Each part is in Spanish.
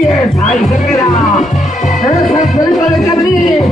señores. Ahí se queda. Es el de Carmín.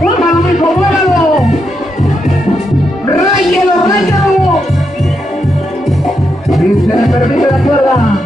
Muévalo, mijo, muévalo. Ráyelo, ráyelo. Y se le permite la cuerda.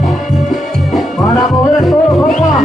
Para mover todo, compa.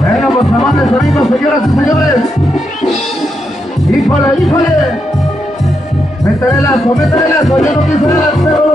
Bueno, pues amantes sonido, señoras y señores. Híjole, híjole. Métele el lazo, métele el lazo. Yo no quiso dar el perro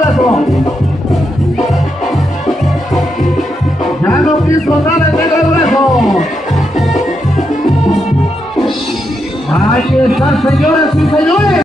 quiso dar el brazo. Ahí están, señoras y señores.